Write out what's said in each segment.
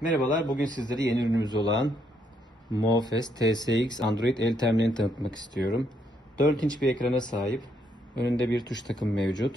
Merhabalar, bugün sizlere yeni ürünümüz olan MoFest TSX Android el terminalini tanıtmak istiyorum. 4 inç bir ekrana sahip. Önünde bir tuş takım mevcut.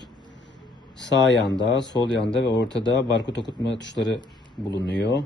Sağ yanda, sol yanda ve ortada barkod okutma tuşları bulunuyor.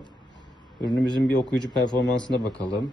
Ürünümüzün bir okuyucu performansına bakalım.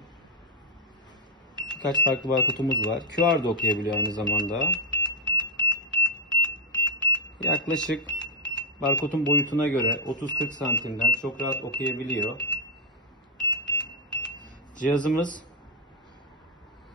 Birkaç farklı barkodumuz var. QR da okuyabiliyor aynı zamanda. Yaklaşık barkodun boyutuna göre 30-40 santimden çok rahat okuyabiliyor. Cihazımız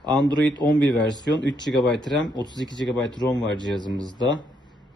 Android 11 versiyon 3 GB RAM 32 GB ROM var cihazımızda.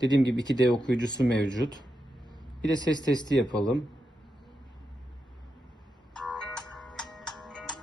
Dediğim gibi 2D okuyucusu mevcut. Bir de ses testi yapalım.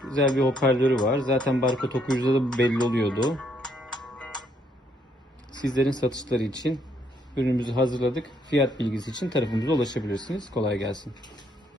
Güzel bir hoparlörü var. Zaten barkod okuyucuda da belli oluyordu. Sizlerin satışları için ürünümüzü hazırladık. Fiyat bilgisi için tarafımıza ulaşabilirsiniz. Kolay gelsin.